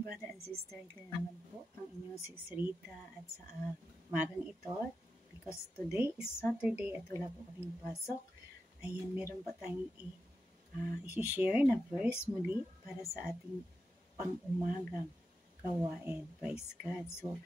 morning, brother and sister. Ito na naman po ang inyong sis Rita at sa uh, ito. Because today is Saturday at wala po kaming pasok. Ayan, meron pa tayong i- uh, i-share na verse muli para sa ating pang-umagang gawain. Praise God. So,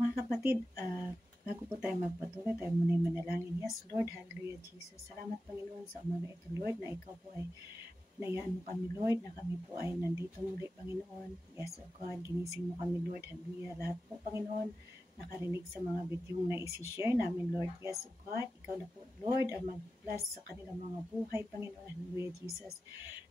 mga kapatid, uh, bago po tayo magpatuloy, tayo muna yung manalangin. Yes, Lord, hallelujah, Jesus. Salamat, Panginoon, sa umaga ito, Lord, na ikaw po ay Nayaan mo kami, Lord, na kami po ay nandito muli, Panginoon. Yes, O God, ginising mo kami, Lord. Hallelujah. Lahat po, Panginoon, nakarinig sa mga bidyong na isi-share namin, Lord. Yes, O God, ikaw na po, Lord, ang mag-bless sa kanilang mga buhay, Panginoon. Hallelujah, Jesus.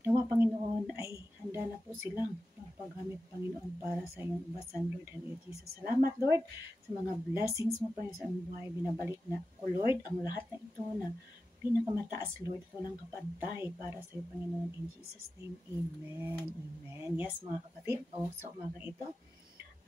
Nawa, Panginoon, ay handa na po silang magpagamit, Panginoon, para sa iyong ubasan, Lord. Hallelujah, Jesus. Salamat, Lord, sa mga blessings mo, Panginoon, sa aming buhay. Binabalik na ko, Lord, ang lahat na ito na pinakamataas, Lord, walang kapantay para sa iyo, Panginoon. In Jesus' name, Amen. Amen. Yes, mga kapatid, o oh, sa umagang ito,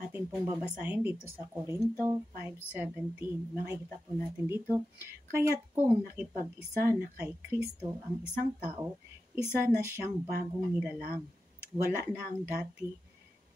atin pong babasahin dito sa Korinto 5.17. Makikita po natin dito, Kaya't kung nakipag-isa na kay Kristo ang isang tao, isa na siyang bagong nilalang. Wala na ang dati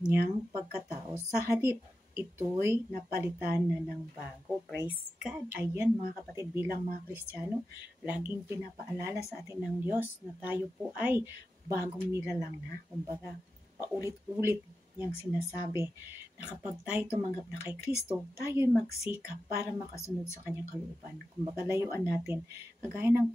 niyang pagkatao. Sa halip, ito'y napalitan na ng bago. Praise God. Ayan mga kapatid, bilang mga Kristiyano, laging pinapaalala sa atin ng Diyos na tayo po ay bagong nilalang na. Kumbaga, paulit-ulit niyang sinasabi na kapag tayo tumanggap na kay Kristo, tayo ay magsikap para makasunod sa kanyang kalooban. Kumbaga, layuan natin. Kagaya ng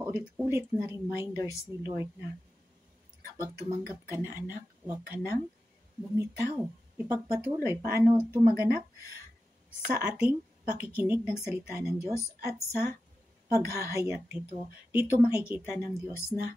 paulit-ulit na reminders ni Lord na kapag tumanggap ka na anak, huwag ka nang bumitaw ipagpatuloy paano tumaganap sa ating pakikinig ng salita ng Diyos at sa paghahayat nito. Dito makikita ng Diyos na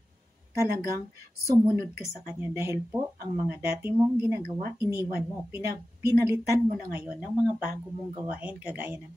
talagang sumunod ka sa Kanya dahil po ang mga dati mong ginagawa, iniwan mo, pinag, pinalitan mo na ngayon ng mga bago mong gawain kagaya ng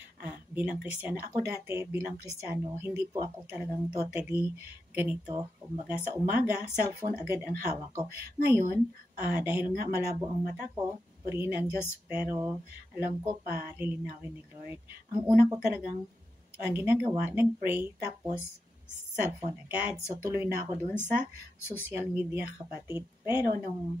uh, bilang Kristiyano. Ako dati bilang Kristiyano, hindi po ako talagang totally ganito. Umaga sa umaga, cellphone agad ang hawak ko. Ngayon, uh, dahil nga malabo ang mata ko, purihin ang Diyos, pero alam ko pa, lilinawin ni Lord. Ang una ko talagang uh, ginagawa, nag-pray, tapos cellphone agad. So, tuloy na ako doon sa social media kapatid. Pero nung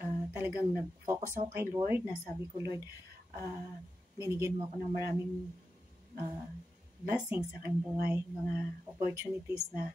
uh, talagang nag-focus ako kay Lord, nasabi ko, Lord, uh, binigyan mo ako ng maraming uh, blessings sa aking buhay, mga opportunities na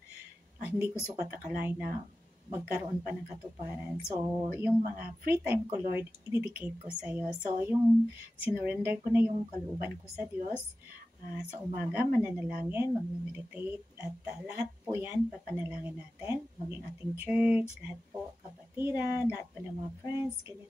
uh, hindi ko sukat akalain na magkaroon pa ng katuparan. So, yung mga free time ko, Lord, i-dedicate ko sa iyo. So, yung sinurrender ko na yung kalooban ko sa Diyos, uh, sa umaga, mananalangin, mag-meditate, at uh, lahat po yan, papanalangin natin, maging ating church, lahat po, kapatiran, lahat po ng mga friends, ganyan.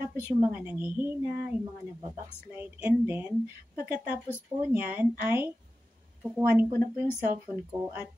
Tapos yung mga nanghihina, yung mga nagbabackslide, and then, pagkatapos po niyan, ay kukuhanin ko na po yung cellphone ko at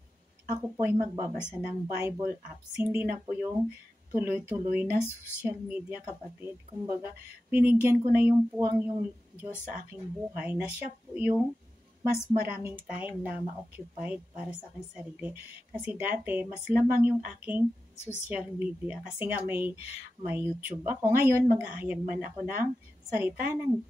ako po ay magbabasa ng Bible apps. Hindi na po yung tuloy-tuloy na social media kapatid. Kumbaga, binigyan ko na yung puwang yung Diyos sa aking buhay na siya po yung mas maraming time na ma-occupied para sa aking sarili. Kasi dati, mas lamang yung aking social media. Kasi nga may, may YouTube ako. Ngayon, mag-aayag man ako ng salita ng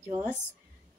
Diyos.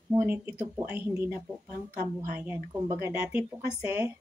Ngunit ito po ay hindi na po pang kabuhayan. Kumbaga dati po kasi,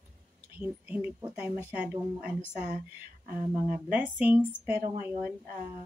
hindi po tayo masyadong ano sa uh, mga blessings pero ngayon uh,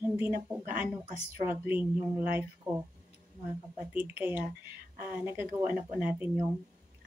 hindi na po gaano ka-struggling yung life ko mga kapatid kaya uh, nagagawa na po natin yung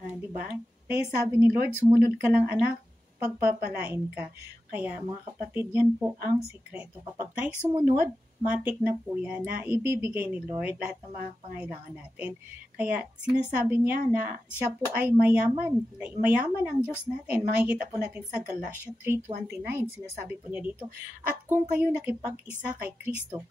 uh, 'di ba? Kaya sabi ni Lord sumunod ka lang anak. Pagpapalain ka. Kaya mga kapatid yan po ang sikreto kapag tayo sumunod matik na po yan na ibibigay ni Lord lahat ng mga pangailangan natin. Kaya sinasabi niya na siya po ay mayaman. Mayaman ang Diyos natin. Makikita po natin sa Galatia 3.29. Sinasabi po niya dito, At kung kayo nakipag-isa kay Kristo,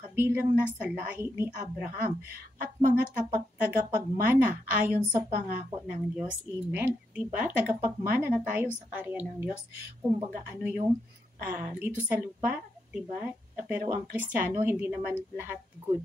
kabilang na sa lahi ni Abraham, at mga tapag tagapagmana ayon sa pangako ng Diyos. Amen. Diba? Tagapagmana na tayo sa karya ng Diyos. Kumbaga ano yung uh, dito sa lupa, 'di ba? Pero ang Kristiyano hindi naman lahat good.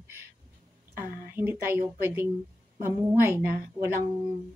Uh, hindi tayo pwedeng mamuhay na walang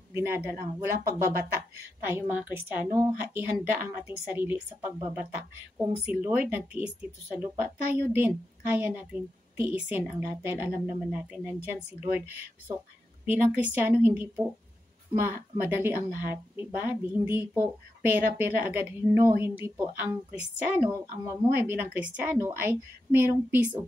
dinadalang, walang pagbabata. Tayo mga Kristiyano, ihanda ang ating sarili sa pagbabata. Kung si Lord nagtiis dito sa lupa, tayo din, kaya natin tiisin ang lahat dahil alam naman natin nandyan si Lord. So, bilang Kristiyano, hindi po ma, madali ang lahat, di ba? Di, hindi po pera-pera agad. No, hindi po. Ang Kristiyano, ang mamuhay bilang Kristiyano ay merong peace of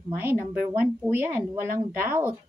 mind. Number one po yan. Walang doubt.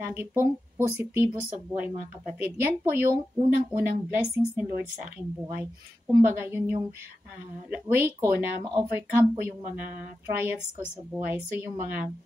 Lagi pong positibo sa buhay mga kapatid. Yan po yung unang-unang blessings ni Lord sa aking buhay. Kumbaga, yun yung uh, way ko na ma-overcome ko yung mga trials ko sa buhay. So, yung mga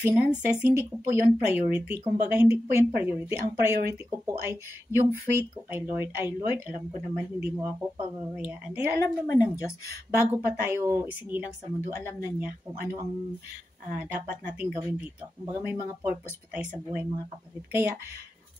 finances, hindi ko po yon priority. Kumbaga, hindi po yun priority. Ang priority ko po ay yung faith ko kay Lord. Ay, Lord, alam ko naman hindi mo ako pababayaan. Dahil alam naman ng Diyos, bago pa tayo isinilang sa mundo, alam na niya kung ano ang uh, dapat nating gawin dito. Kumbaga, may mga purpose po tayo sa buhay, mga kapatid. Kaya,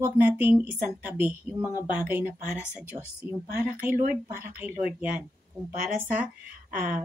huwag nating isang tabi yung mga bagay na para sa Diyos. Yung para kay Lord, para kay Lord yan. Kung para sa uh,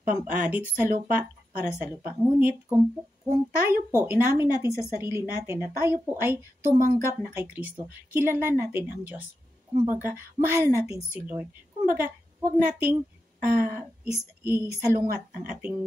pam, uh, dito sa lupa, para sa lupa. Ngunit kung, kung tayo po, inamin natin sa sarili natin na tayo po ay tumanggap na kay Kristo, kilala natin ang Diyos. Kumbaga, mahal natin si Lord. Kumbaga, huwag nating uh, is, isalungat ang ating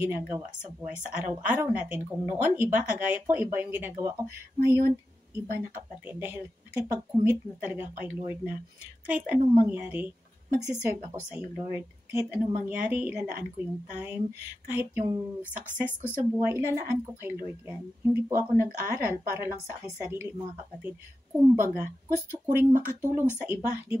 ginagawa sa buhay, sa araw-araw natin. Kung noon, iba, kagaya ko, iba yung ginagawa ko. Ngayon, iba na kapatid. Dahil nakipag-commit na talaga ako kay Lord na kahit anong mangyari, magsiserve ako sa iyo, Lord. Kahit anong mangyari, ilalaan ko yung time. Kahit yung success ko sa buhay, ilalaan ko kay Lord yan. Hindi po ako nag-aral para lang sa aking sarili, mga kapatid. Kumbaga, gusto ko ring makatulong sa iba. Di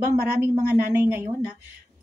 ba maraming mga nanay ngayon na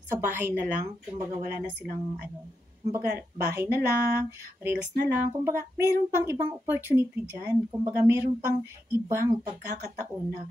sa bahay na lang, kumbaga wala na silang ano, kumbaga bahay na lang, reels na lang, kumbaga meron pang ibang opportunity dyan, kumbaga meron pang ibang pagkakataon na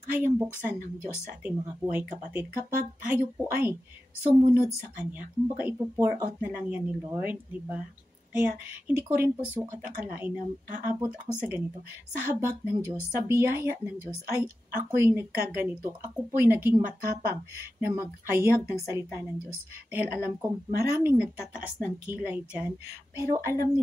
kayang buksan ng Diyos sa ating mga buhay kapatid kapag tayo po ay sumunod sa Kanya. Kumbaga ipo-pour out na lang yan ni Lord, di ba? Kaya hindi ko rin po sukat akalain na aabot ako sa ganito. Sa habag ng Diyos, sa biyaya ng Diyos, ay ako'y nagkaganito. Ako po'y naging matapang na maghayag ng salita ng Diyos. Dahil alam kong maraming nagtataas ng kilay dyan. Pero alam ni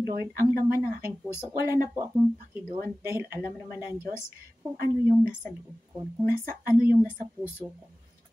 Lord, ang laman ng aking puso, wala na po akong paki doon. Dahil alam naman ng Diyos kung ano yung nasa loob ko. Kung nasa, ano yung nasa puso ko.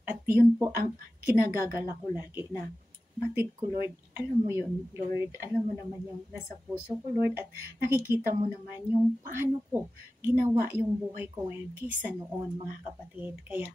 At yun po ang kinagagala ko lagi na batid ko, Lord. Alam mo yun, Lord. Alam mo naman yung nasa puso ko, Lord. At nakikita mo naman yung paano ko ginawa yung buhay ko ngayon kaysa noon, mga kapatid. Kaya,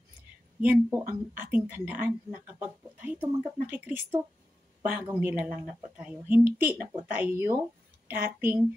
yan po ang ating tandaan na kapag po tayo tumanggap na kay Kristo, bagong nilalang na po tayo. Hindi na po tayo yung dating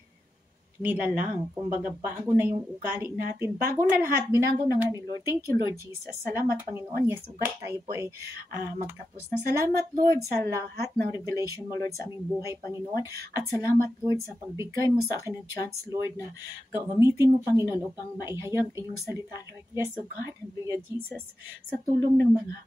nila lang. Kumbaga, bago na yung ugali natin. Bago na lahat, binago na nga ni Lord. Thank you, Lord Jesus. Salamat, Panginoon. Yes, ugat tayo po ay uh, magtapos na. Salamat, Lord, sa lahat ng revelation mo, Lord, sa aming buhay, Panginoon. At salamat, Lord, sa pagbigay mo sa akin ng chance, Lord, na gamitin mo, Panginoon, upang maihayag iyong salita, Lord. Yes, oh God, hallelujah, Jesus. Sa tulong ng mga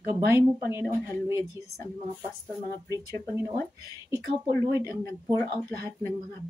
Gabay mo, Panginoon. Hallelujah, Jesus. Ang mga pastor, mga preacher, Panginoon. Ikaw po, Lord, ang nag-pour out lahat ng mga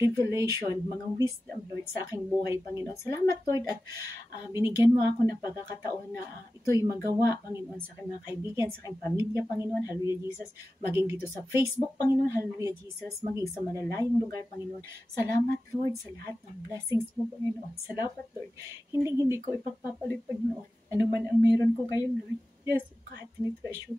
revelation, mga wisdom, Lord, sa aking buhay, Panginoon. Salamat, Lord, at uh, binigyan mo ako ng pagkakataon na uh, ito'y magawa, Panginoon, sa aking mga kaibigan, sa aking pamilya, Panginoon. Hallelujah, Jesus. Maging dito sa Facebook, Panginoon. Hallelujah, Jesus. Maging sa malalayong lugar, Panginoon. Salamat, Lord, sa lahat ng blessings mo, Panginoon. Salamat, Lord. Hindi, hindi ko ipagpapalit, Panginoon. Ano man ang meron ko ngayon, Lord. Yes, kahit tinitreasure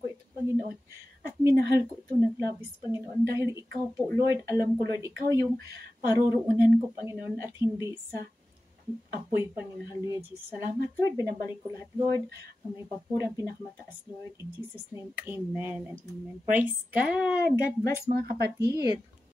ko ito, Panginoon. At minahal ko ito ng labis, Panginoon. Dahil ikaw po, Lord, alam ko, Lord, ikaw yung paruroonan ko, Panginoon, at hindi sa apoy, Panginoon. Hallelujah, Jesus. Salamat, Lord. Binabalik ko lahat, Lord. Ang may papurang pinakamataas, Lord. In Jesus' name, Amen and Amen. Praise God. God bless, mga kapatid.